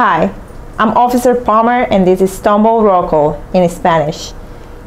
Hi, I'm Officer Palmer and this is Tomball Roll in Spanish.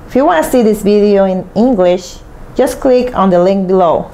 If you want to see this video in English, just click on the link below.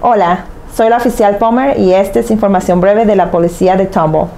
Hola, soy la oficial Palmer y esta es información breve de la policía de Tomball.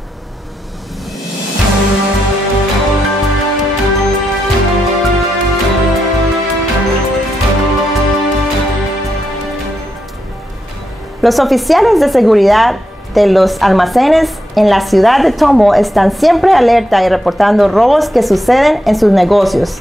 Los oficiales de seguridad los almacenes en la ciudad de Tomo están siempre alerta y reportando robos que suceden en sus negocios.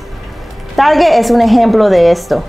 Target es un ejemplo de esto.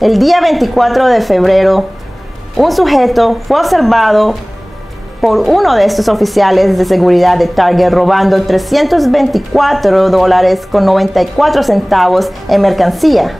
El día 24 de febrero, un sujeto fue observado por uno de estos oficiales de seguridad de Target robando 324 dólares con 94 centavos en mercancía.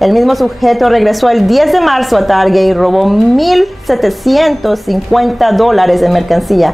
El mismo sujeto regresó el 10 de marzo a Target y robó 1.750 dólares en mercancía.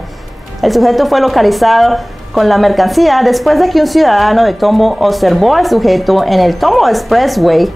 El sujeto fue localizado con la mercancía después de que un ciudadano de Tomo observó al sujeto en el Tomo Expressway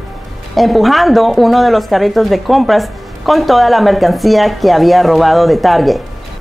empujando uno de los carritos de compras con toda la mercancía que había robado de Target.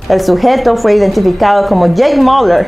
El sujeto fue identificado como Jake Muller.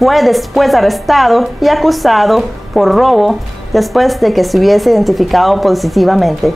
Fue después arrestado y acusado por robo después de que se hubiese identificado positivamente.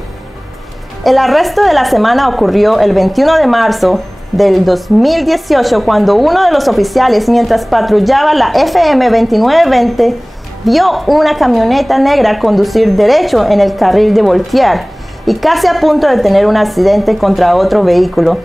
El arresto de la semana ocurrió el 21 de marzo del 2018 cuando uno de los oficiales mientras patrullaba la FM 2920 vio una camioneta negra conducir derecho en el carril de voltear y casi a punto de tener un accidente contra otro vehículo.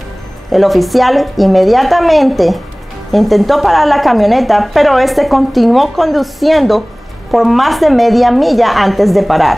El oficial inmediatamente intentó parar la camioneta, pero este continuó conduciendo por más de media milla antes de parar.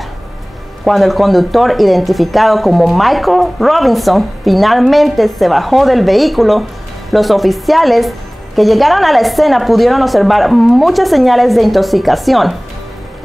Cuando el conductor, identificado como Michael Robinson, finalmente se bajó del vehículo, los oficiales que llegaron a la escena pudieron observar muchas señales de intoxicación.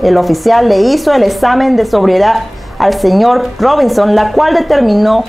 El oficial le hizo el examen de sobriedad al señor Robinson, la cual determinó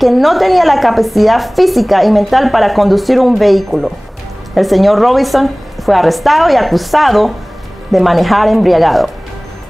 que no tenía la capacidad física y mental para conducir un vehículo. El señor Robinson fue arrestado y acusado de manejar embriagado.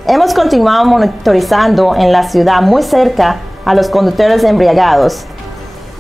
Hemos continuado monitorizando en la ciudad muy cerca a los conductores embriagados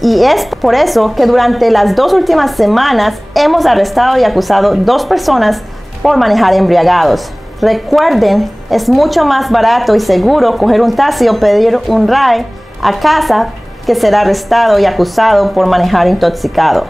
y es por eso que durante las dos últimas semanas hemos arrestado y acusado dos personas por manejar embriagados. Recuerden, es mucho más barato y seguro coger un taxi o pedir un ride a casa que ser arrestado y acusado por manejar intoxicado.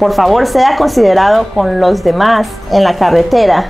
Por favor, sea considerado con los demás en la carretera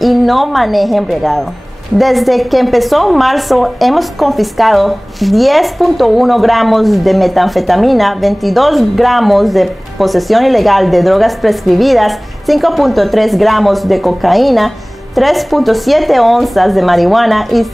y no maneje embriagado. Desde que empezó marzo hemos confiscado 10.1 gramos de metanfetamina, 22 gramos de posesión ilegal de drogas prescribidas, 5.3 gramos de cocaína, 3.7 onzas de marihuana y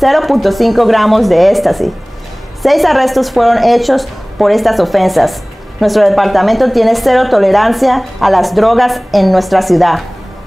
0.5 gramos de éxtasis. Seis arrestos fueron hechos por estas ofensas. Nuestro departamento tiene cero tolerancia a las drogas en nuestra ciudad.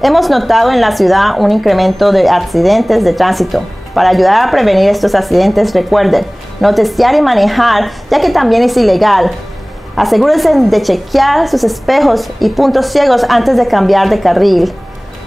Hemos notado en la ciudad un incremento de accidentes de tránsito. Para ayudar a prevenir estos accidentes, recuerden no testear y manejar, ya que también es ilegal. Asegúrense de chequear sus espejos y puntos ciegos antes de cambiar de carril.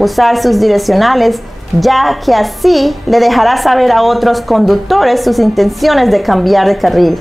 Usar sus direccionales, ya que así le dejará saber a otros conductores sus intenciones de cambiar de carril.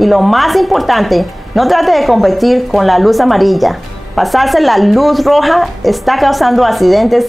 Y lo más importante, no trate de competir con la luz amarilla. Pasarse la luz roja está causando accidentes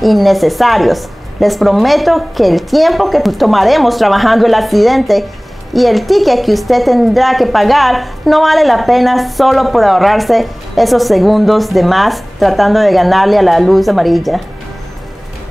innecesarios. Les prometo que el tiempo que tomaremos trabajando el accidente y el ticket que usted tendrá que pagar no vale la pena solo por ahorrarse esos segundos de más tratando de ganarle a la luz amarilla.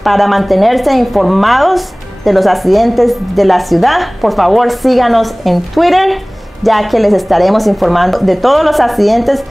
Para mantenerse informados de los accidentes de la ciudad, por favor síganos en Twitter, ya que les estaremos informando de todos los accidentes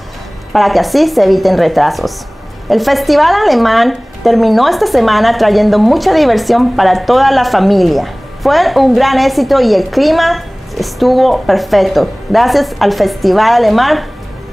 para que así se eviten retrasos. El Festival Alemán terminó esta semana trayendo mucha diversión para toda la familia. Fue un gran éxito y el clima estuvo perfecto. Gracias al Festival Alemán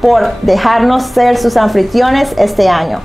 por dejarnos ser sus anfitriones este año.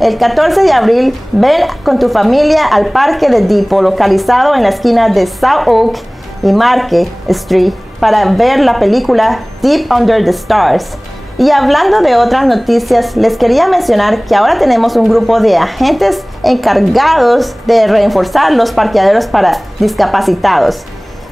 El 14 de abril, ven con tu familia al Parque de Dipo, localizado en la esquina de South Oak y Market Street, para ver la película Deep Under the Stars. Y hablando de otras noticias, les quería mencionar que ahora tenemos un grupo de agentes encargados de reforzar los parqueaderos para discapacitados.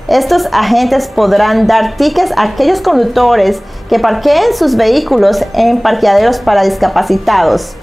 Estos agentes podrán dar tickets a aquellos conductores que parqueen sus vehículos en parqueaderos para discapacitados.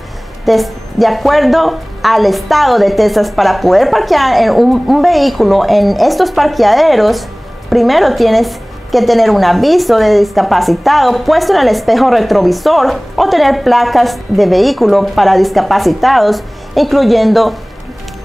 de, acuerdo al estado de Texas para poder parquear un, un vehículo en estos parqueaderos, primero tienes que tener un aviso de discapacitado puesto en el espejo retrovisor o tener placas de vehículo para discapacitados, incluyendo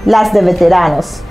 las de veteranos.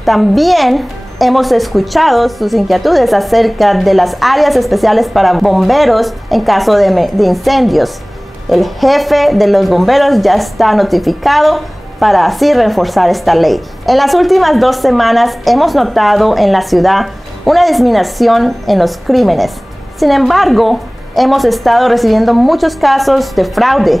También hemos escuchado sus inquietudes acerca de las áreas especiales para bomberos en caso de, incendios. El jefe de los bomberos ya está notificado para así reforzar esta ley. En las últimas dos semanas hemos notado en la ciudad una disminución en los crímenes. Sin embargo, hemos estado recibiendo muchos casos de fraude.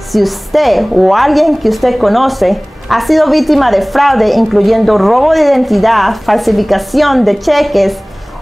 Si usted o alguien que usted conoce ha sido víctima de fraude, incluyendo robo de identidad, falsificación de cheques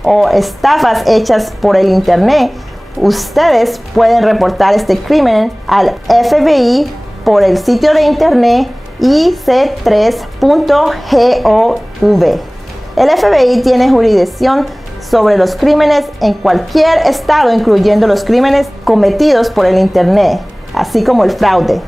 o estafas hechas por el Internet, ustedes pueden reportar este crimen al FBI por el sitio de Internet ic3.gov. El FBI tiene jurisdicción sobre los crímenes en cualquier estado, incluyendo los crímenes cometidos por el Internet, así como el fraude.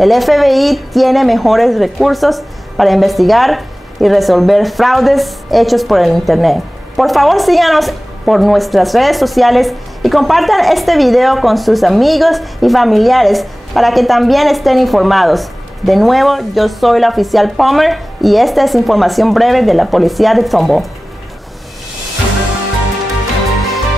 El FBI tiene mejores recursos para investigar y resolver fraudes hechos por el Internet. Por favor, síganos por nuestras redes sociales y compartan este video con sus amigos y familiares para que también estén informados. De nuevo, yo soy la oficial Palmer y esta es información breve de la policía de Tombo.